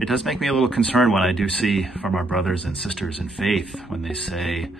It does make me a little concerned when I do see from our brothers and sisters in faith when they say,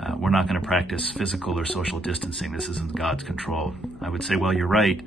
uh, we're not going to practice physical or social distancing. This isn't God's control. I would say, well, you're right,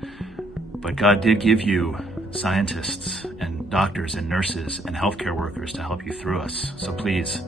but God did give you scientists and doctors and nurses and healthcare workers to help you through us. So please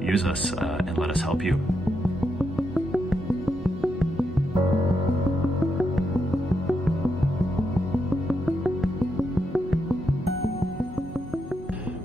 use us uh, and let us help you.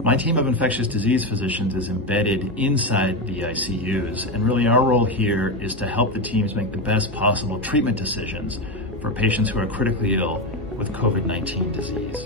My team of infectious disease physicians is embedded inside the ICUs, and really our role here is to help the teams make the best possible treatment decisions for patients who are critically ill with COVID-19 disease.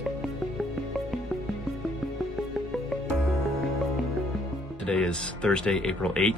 Today is Thursday, April 8th.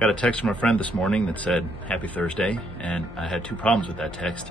Got a text from a friend this morning that said, happy Thursday, and I had two problems with that text.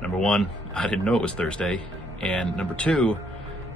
Number one, I didn't know it was Thursday, and number two,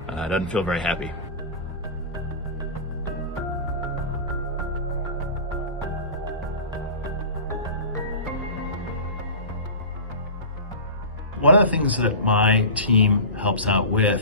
uh, didn't feel very happy. One of the things that my team helps out with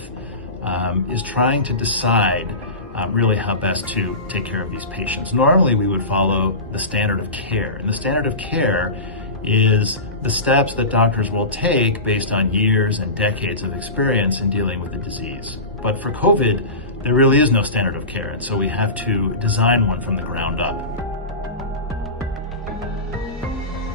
um, is trying to decide um, really how best to take care of these patients. Normally we would follow the standard of care, and the standard of care is the steps that doctors will take based on years and decades of experience in dealing with the disease. But for COVID, there really is no standard of care, and so we have to design one from the ground up.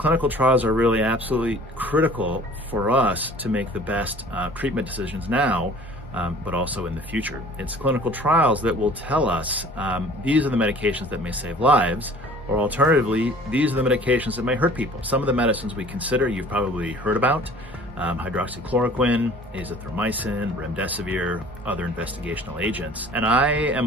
Clinical trials are really absolutely critical for us to make the best uh, treatment decisions now, um, but also in the future. It's clinical trials that will tell us um, these are the medications that may save lives, or alternatively, these are the medications that may hurt people. Some of the medicines we consider you've probably heard about, um, hydroxychloroquine, azithromycin, remdesivir, other investigational agents. And I am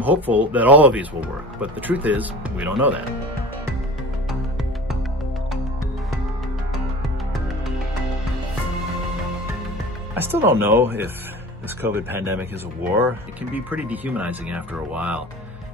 hopeful that all of these will work, but the truth is, we don't know that. I still don't know if this COVID pandemic is a war. It can be pretty dehumanizing after a while,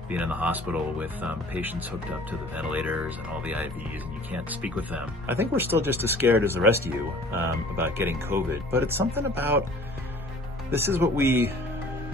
being in the hospital with um, patients hooked up to the ventilators and all the IVs and you can't speak with them. I think we're still just as scared as the rest of you um, about getting COVID, but it's something about this is what we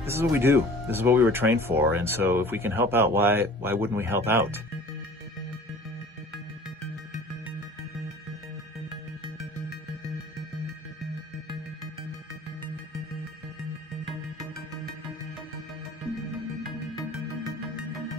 this is what we do. This is what we were trained for. And so if we can help out, why why wouldn't we help out?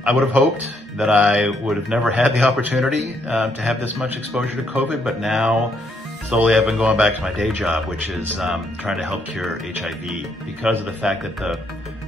I would have hoped that I would have never had the opportunity uh, to have this much exposure to COVID, but now slowly I've been going back to my day job, which is um, trying to help cure HIV. Because of the fact that the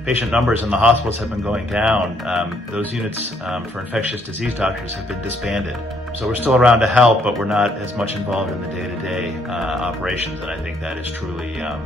patient numbers in the hospitals have been going down, um, those units um, for infectious disease doctors have been disbanded. So we're still around to help, but we're not as much involved in the day-to-day -day, uh, operations, and I think that is truly, um,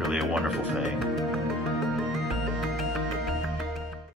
really a wonderful thing.